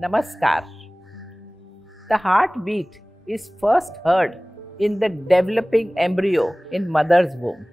Namaskar. The heartbeat is first heard in the developing embryo in mother's womb.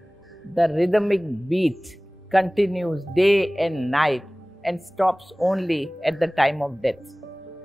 The rhythmic beat continues day and night and stops only at the time of death.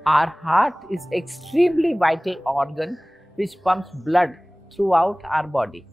Our heart is extremely vital organ which pumps blood throughout our body.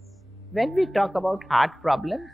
When we talk about heart problems,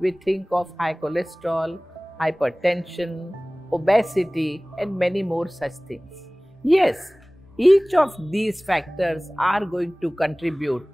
we think of high cholesterol, hypertension, obesity, and many more such things. Yes, each of these factors are going to contribute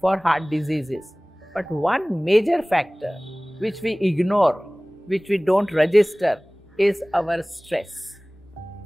for heart diseases. But one major factor which we ignore, which we don't register, is our stress.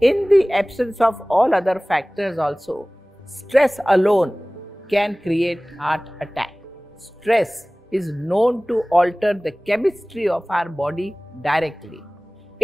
In the absence of all other factors, also, stress alone can create heart attack. Stress is known to alter the chemistry of our body directly.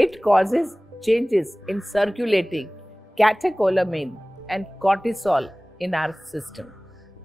It causes changes in circulating catecholamine and cortisol in our system.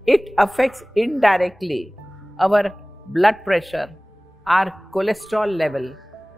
It affects indirectly our blood pressure, our cholesterol level,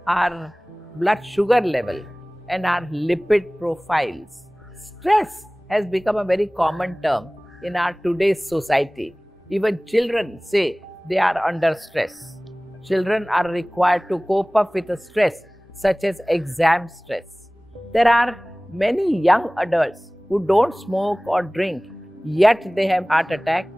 our blood sugar level, and our lipid profiles. Stress has become a very common term in our today's society. Even children say they are under stress. Children are required to cope up with the stress such as exam stress. There are many young adults who don't smoke or drink, yet they have heart attack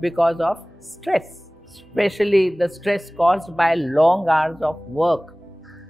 because of stress, especially the stress caused by long hours of work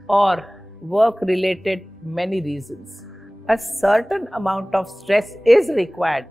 or work related many reasons. A certain amount of stress is required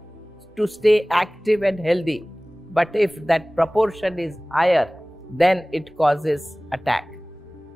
to stay active and healthy, but if that proportion is higher, then it causes attack.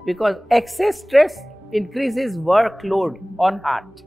Because excess stress increases workload on heart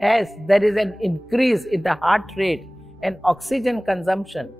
as there is an increase in the heart rate and oxygen consumption,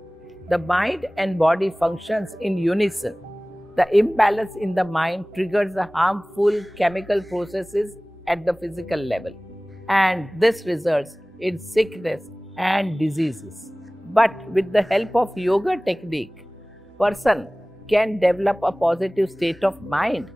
the mind and body functions in unison. The imbalance in the mind triggers the harmful chemical processes at the physical level, and this results in sickness and diseases. But with the help of yoga technique, person can develop a positive state of mind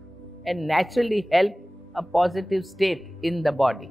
and naturally help a positive state in the body.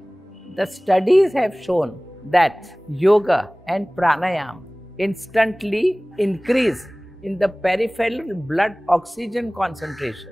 The studies have shown that yoga and pranayam instantly increase in the peripheral blood oxygen concentration.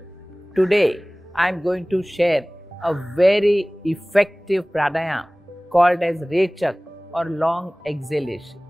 Today, I am going to share a very effective pranayam called as Rechak or long exhalation.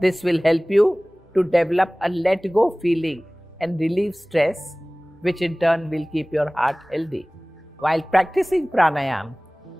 This will help you to develop a let go feeling and relieve stress, which in turn will keep your heart healthy. While practicing pranayam,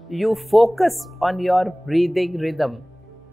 you focus on your breathing rhythm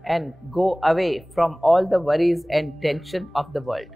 and go away from all the worries and tension of the world.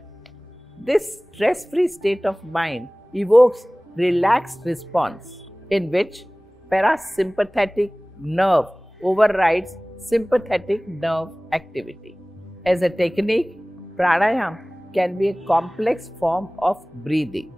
This stress free state of mind evokes relaxed response in which parasympathetic nerve overrides sympathetic nerve activity. As a technique, pranayam can be a complex form of breathing.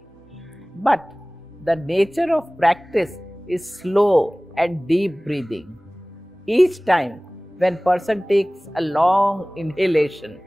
But the nature of practice is slow and deep breathing. Each time when person takes a long inhalation,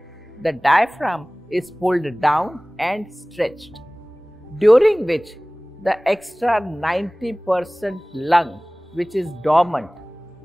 the diaphragm is pulled down and stretched, during which the extra 90% lung, which is dormant,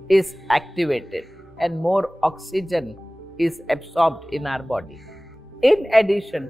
is activated and more oxygen is absorbed in our body. In addition,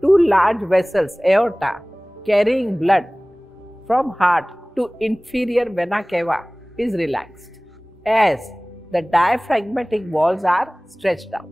two large vessels, aorta, carrying blood from heart to inferior vena cava is relaxed as the diaphragmatic walls are stretched out.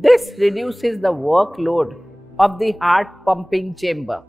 This reduces the workload of the heart pumping chamber.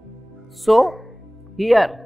So, here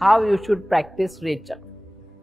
how you should practice Rechak.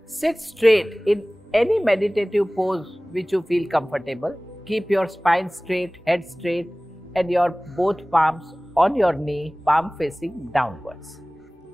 Sit straight in any meditative pose which you feel comfortable. Keep your spine straight, head straight, and your both palms on your knee, palm facing downwards.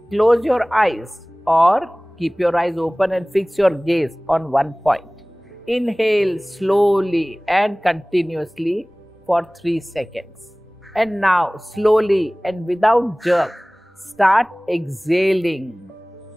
Close your eyes or keep your eyes open and fix your gaze on one point. Inhale slowly and continuously for 3 seconds. And now, slowly and without jerk, start exhaling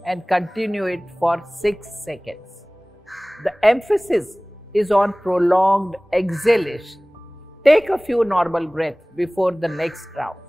and continue it for 6 seconds. The emphasis is on prolonged exhalation. Take a few normal breaths before the next round.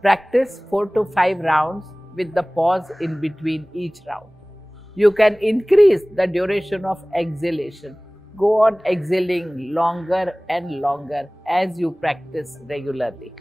Practice 4 to 5 rounds with the pause in between each round. You can increase the duration of exhalation go on exhaling longer and longer as you practice regularly.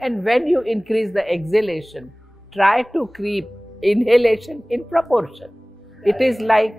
And when you increase the exhalation, try to keep inhalation in proportion. It is like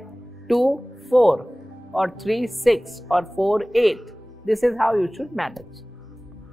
2 4 or 3 6 or 4 8. This is how you should manage.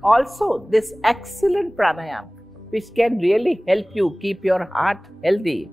Also, this excellent pranayama, which can really help you keep your heart healthy,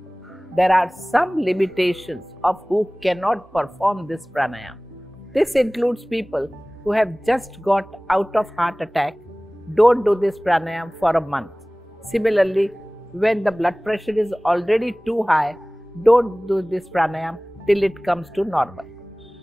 there are some limitations of who cannot perform this pranayama. This includes people who have just got out of heart attack. Don't do this pranayama for a month. Similarly, when the blood pressure is already too high, don't do this pranayama till it comes to normal.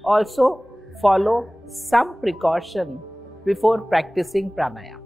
Also, follow some precaution before practicing pranayam.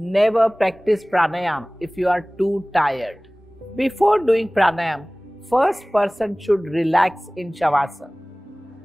Never practice pranayam if you are too tired. Before doing pranayam, first person should relax in shavasana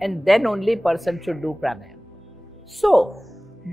and then only person should do pranayam. So,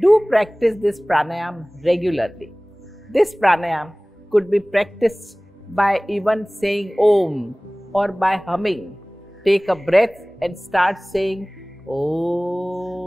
do practice this pranayam regularly. This pranayam could be practiced by even saying Om or by humming. Take a breath and start saying Om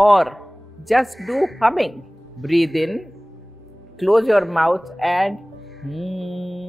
or just do humming. Breathe in, close your mouth, and hmm.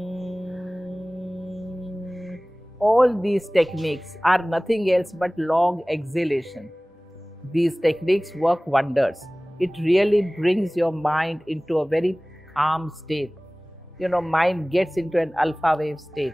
all these techniques are nothing else but long exhalation. These techniques work wonders. It really brings your mind into a very calm state. You know, mind gets into an alpha wave state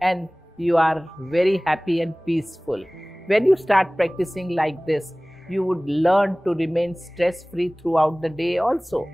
and you are very happy and peaceful. When you start practicing like this, you would learn to remain stress free throughout the day also.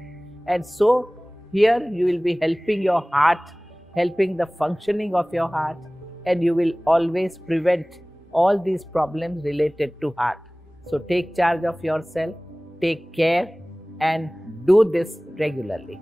And so, here you will be helping your heart, helping the functioning of your heart, and you will always prevent all these problems related to heart. So, take charge of yourself, take care, and do this regularly.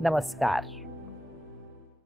Namaskar.